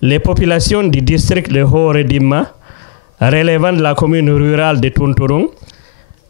les populations du district de Horedima, relevant de la commune rurale de Tunturung,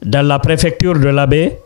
dans la préfecture de l'Abbé,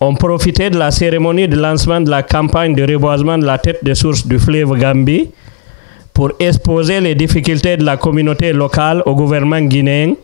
ont profité de la cérémonie de lancement de la campagne de reboisement de la tête de source du fleuve Gambie pour exposer les difficultés de la communauté locale au gouvernement guinéen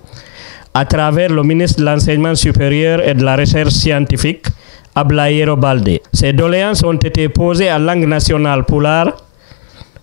à travers le ministre de l'Enseignement supérieur et de la Recherche scientifique, Ablayero Balde. Ces doléances ont été posées en langue nationale poulard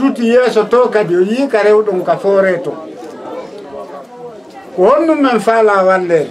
tuti yeeso to kadi o yii ka rewɗon ka foore to ko honnum men faala walleede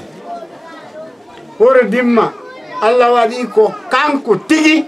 hoore dimma allah waɗi ko kanko tigi.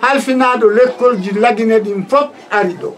Halfinaaɗo lekkolji lagine ɗin fof ari ɗo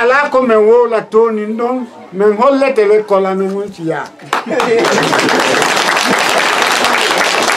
ala ko men wowla tonin ɗon min hollete lekkol amen on ciyaa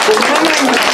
ko minen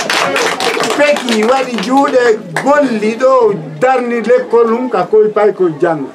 peki waɗi juuɗe golli ɗo darni lekkol hum ka koye pay koye janngo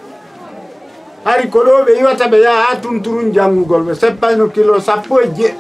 hari ko ɗo ɓe yiwata ɓe yaha ha tunturun janngugol ɓe seppayno kilo sappo e jeɗɗi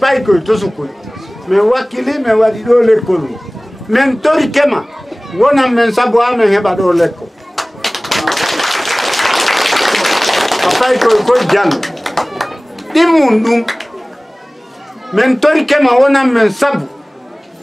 pay koye to sukoy min wakkili min waɗi ɗo lekkol mum min tori kema. Wonan min sabu ha min heɓa ɗo lekko a pay koye koye janngo ɗimmum ɗum min tori kema wonan min sabu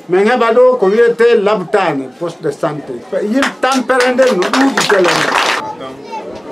min ɗo ko wiyete labtane poste de santé yim tampere nden no ɗuuɗi tele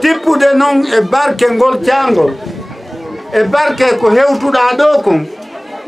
tippude noon e barke ngol caangol e barke ko hewtuɗa ɗo kon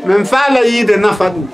min faala yiide nafa ɗum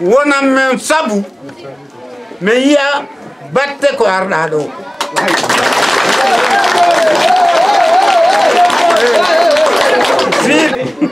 wonan min sabu mi yiya batte ko arɗa ɗo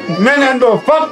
minen ɗo fof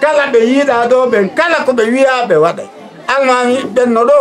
kala ɓe yiiɗa ɗo ɓen kala ko ɓe wiya ɓe waɗay almami ɓenno ɗo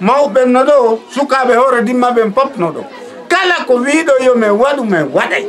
mawɓe ɓenno ɗo sukaɓe hoore dimma ɓen pop no ɗo. Kala ko wiiɗo yo min waɗu min waɗay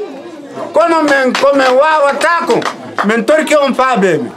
kono min komin wawata ko min torki on faabe min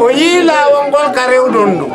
o yii laawol ngol ka rewɗon ɗo.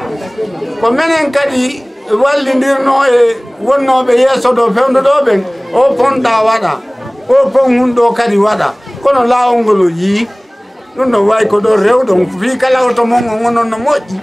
Ko minen kadi wallidirno e wonnoɓe yeeso ɗo fewnuɗo ɓen o ponɗa waɗa. O pon hunɗo kadi waɗa kono laawol ngol o yii ɗum ɗo wayi ko ɗo rewɗon fi kala oto mon o gonon no moƴƴi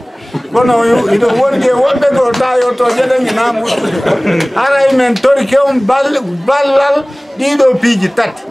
kono iɗo wondi e woɓɓe goo tayoto jeɗenina moƴƴude haray men torki on ballal ɗiɗo piiji tati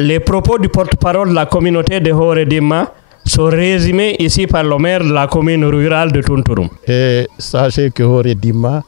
Les propos du porte-parole de la communauté de Horedima sont résumés ici par le maire de la commune rurale de Tunturum. Et sachez que Horedima,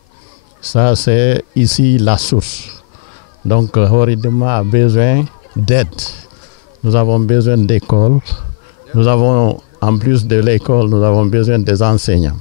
ça c'est ici la source. Donc Horedima a besoin d'aide. Nous avons besoin d'écoles. Nous avons, en plus de l'école, nous avons besoin des enseignants.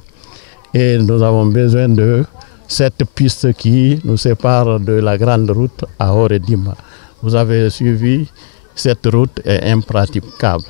Et nous avons besoin de cette piste qui nous sépare de la grande route à Horedima. Vous avez suivi, cette route est impraticable.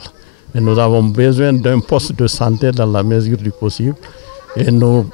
Et nous avons besoin d'un poste de santé dans la mesure du possible. Et nous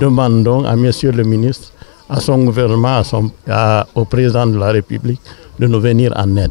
demandons à Monsieur le ministre, à son gouvernement, au président de la République, de nous venir en aide.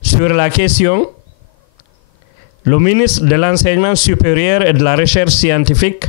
Sur la question, le ministre de l'Enseignement supérieur et de la Recherche scientifique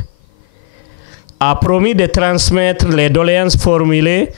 a promis de transmettre les doléances formulées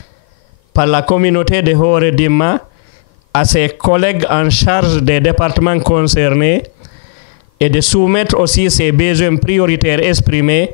par la communauté de Horedima à ses collègues en charge des départements concernés et de soumettre aussi ses besoins prioritaires exprimés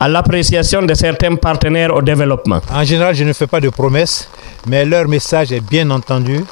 à l'appréciation de certains partenaires au développement. En général, je ne fais pas de promesses, mais leur message est bien entendu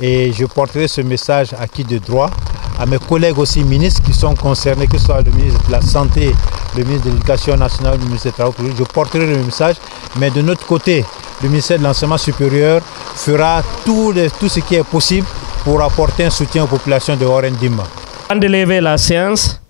et je porterai ce message à qui de droit, à mes collègues aussi ministres qui sont concernés, que ce soit le ministre de la Santé, le ministre de l'Éducation nationale, le ministre des Travaux publics, je porterai le message, mais de notre côté, le ministère de l'Enseignement supérieur fera tout, le, tout ce qui est possible pour apporter un soutien aux populations de Horendima. Avant de lever la séance,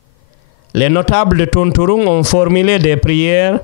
les notables de Tonturung ont formulé des prières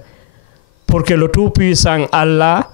pour que le Tout-Puissant Allah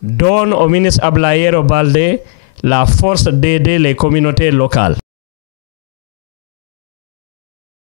donne au ministre Ablayero Balde la force d'aider les communautés locales.